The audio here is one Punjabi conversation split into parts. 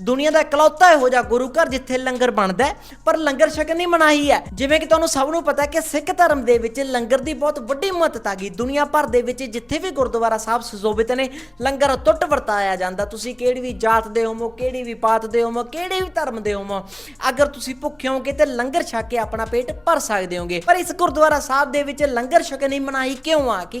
ਦੁਨੀਆ ਦਾ ਇਕਲੌਤਾ ਇਹੋ ਜਿਹਾ ਗੁਰੂ ਘਰ ਜਿੱਥੇ ਲੰਗਰ ਬਣਦਾ ਪਰ ਲੰਗਰ ਛਕਣ ਦੀ ਮਨਾਹੀ ਹੈ। ਜਿਵੇਂ ਕਿ ਤੁਹਾਨੂੰ ਸਭ ਨੂੰ ਪਤਾ ਹੈ ਕਿ ਸਿੱਖ ਧਰਮ ਦੇ ਵਿੱਚ ਲੰਗਰ ਦੀ ਬਹੁਤ ਵੱਡੀ ਮਹੱਤਤਾ ਗਈ ਦੁਨੀਆ ਭਰ ਦੇ ਵਿੱਚ ਜਿੱਥੇ ਵੀ ਗੁਰਦੁਆਰਾ ਸਾਹਿਬ ਸੁਸ਼ੋਭਿਤ ਨੇ, ਲੰਗਰ ਟੁੱਟ ਵਰਤਾਇਆ ਜਾਂਦਾ। ਤੁਸੀਂ ਕਿਹੜੀ ਵੀ ਜਾਤ ਦੇ ਹੋਵੋ, ਕਿਹੜੀ ਵੀ ਪਾਤ ਦੇ ਹੋਵੋ, ਕਿਹੜੇ ਵੀ ਧਰਮ ਦੇ ਹੋਵੋ, ਅਗਰ ਤੁਸੀਂ ਭੁੱਖੇ ਹੋਗੇ ਤੇ ਲੰਗਰ ਛਕ ਕੇ ਆਪਣਾ ਪੇਟ ਭਰ ਸਕਦੇ ਹੋਗੇ ਪਰ ਇਸ ਗੁਰਦੁਆਰਾ ਸਾਹਿਬ ਦੇ ਵਿੱਚ ਲੰਗਰ ਛਕਣ ਦੀ ਮਨਾਹੀ ਕਿਉਂ ਆ? ਕਿ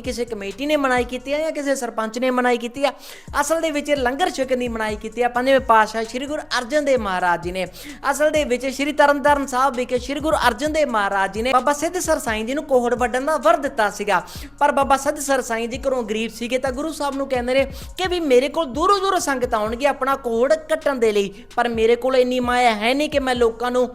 ਕਿਸੇ ਕਮੇਟੀ ਨੇ ਮਨਾਹੀ ਕੀਤੀ ਹੈ ਜਾਂ ਕਿਸੇ ਸਰਪੰਚ ਨੇ ਮਨਾਹੀ ਕੀਤੀ ਆ? ਅਸਲ ਦੇ ਵਿੱਚ ਲੰਗਰ ਛਕਣ ਦੀ ਮਨਾਹੀ ਕੀਤੀ ਹੈ ਪੰਜਵੇਂ ਪਾਤਸ਼ਾਹ ਸ੍ਰੀ ਗੁਰੂ ਅਰਜਨ ਦੇਵ ਮਹਾਰਾਜ ਜੀ ਨੇ। ਅਸਲ ਦੇ ਵਿੱਚ ਸ੍ਰੀ ਤਰਨਤਾਰਨ ਸਾਹਿਬ ਵਿਖੇ ਸ੍ਰੀ ਗੁਰੂ ਅਰਜਨ ਦੇਵ ਮਹਾਰਾਜ ਜੀ ਨੇ ਬਾਬਾ ਸਿੱਧਸਰ ਸਾਈਂ ਜੀ ਨੂੰ ਕੋਹੜ ਵੱਢਣ ਦਾ ਵਰ ਦਿੱਤਾ ਸੀਗਾ। ਪਰ ਬਾਬਾ ਸਿੱਧਸਰ ਸਾਈਂ ਜੀ ਘਰੋਂ ਗਰੀਬ ਸੀਗੇ ਤਾਂ ਗੁਰੂ ਸਾਹਿਬ ਨੂੰ ਕਹਿੰਦੇ ਨੇ ਕਿ ਵੀ ਮੇਰੇ ਕੋਲ ਦੂਰੋਂ ਦੂਰੋਂ ਸੰਗਤ ਆਉਣਗੇ ਆਪਣਾ ਕੋਹੜ ਕੱਟਣ ਦੇ ਲਈ। ਪਰ ਮੇਰੇ ਕੋਲ ਇੰਨੀ ਮਾਇਆ ਹੈ ਨਹੀਂ ਕਿ ਮੈਂ ਲੋਕਾਂ ਨੂੰ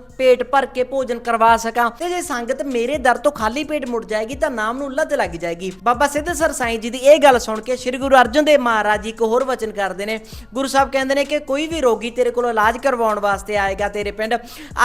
ਪੇਟ ਭਰ ਕੇ ਭੋਜਨ ਕਰਵਾ ਸਕਾਂ। ਤੇ ਜੇ ਸੰਗਤ ਮੇਰੇ ਦਰ ਤੋਂ ਖਾਲੀ ਪੇਟ ਮੁੜ ਜਾਏਗੀ ਤਾਂ ਨਾਮ ਨੂੰ ਲੱਤ ਲੱਗ ਜਾਏਗੀ। ਬਾਬਾ ਸਿੱਧਸਰ ਸਾਈਂ ਜੀ ਦੀ ਇਹ ਗੱਲ ਸੁਣ ਕੇ ਸ੍ਰੀ ਗੁਰੂ ਅਰਜਨ ਦੇਵ ਮਹਾਰਾਜ ਜੀ ਇੱਕ ਹੋਰ ਵਚਨ ਕਰਦੇ ਨੇ। ਗੁਰੂ ਸਾਹਿਬ ਕਹਿੰਦੇ ਨੇ ਕਿ ਕੋਈ ਵੀ ਰੋਗੀ ਤੇਰੇ ਕੋਲ ਇਲਾਜ ਕਰਵਾਉਣ ਵਾਸਤੇ ਆਏਗਾ ਤੇਰੇ ਪਿੰਡ।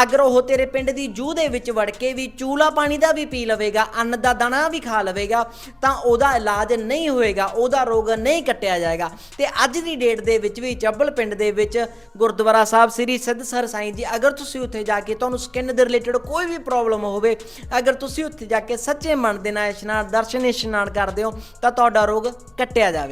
ਅਗਰ ਉਹ ਤੇਰੇ ਪਿੰਡ ਦੀ ਜੂਹ ਦੇ ਵਿੱਚ ਵੜ ਕੇ ਵੀ ਚੂਲਾ ਪਾਣੀ ਦਾ ਵੀ ਪੀ ਲਵੇਗਾ, ਅੰਨ ਦਾ ਦਾਣਾ ਵੀ ਖਾ ਲਵੇਗਾ, ਤਾਂ ਉਹਦਾ ਇਲਾਜ ਨਹੀਂ ਹੋਏਗਾ, ਉਹਦਾ ਰੋਗ ਨਹੀਂ ਕੱਟਿਆ ਜਾਏਗਾ। ਤੇ ਅੱਜ ਦੀ ਡੇਟ ਦੇ ਵਿੱਚ ਵੀ ਚੱਬਲ ਪਿੰਡ ਦੇ ਵਿੱਚ ਗੁਰਦੁਆਰਾ ਸਾਹਿਬ ਸ੍ਰੀ ਸਿੱਧਸਰ ਸਾਈਂ ਜੀ, ਅਗਰ ਤੁਸੀਂ ਉੱਥੇ ਜਾ ਕੇ ਤੁਹਾਨੂੰ ਸਕਿਨ ਦੇ ਰਿਲੇਟਡ ਕੋਈ ਵੀ ਪ੍ਰੋਬਲਮ ਹੋਵੇ, ਅਗਰ ਤੁਸੀਂ ਉੱਥੇ ਜਾ ਕੇ ਸੱਚੇ ਮਨ ਦੇ ਨਾਲ ਇਸ਼ਨਾਨ, ਦਰਸ਼ਨ ਇਸ਼ਨਾਨ ਕਰਦੇ ਹੋ, ਤਾਂ ਤੁਹਾਡਾ ਰੋਗ ਕੱਟਿਆ ਜਾਵੇ।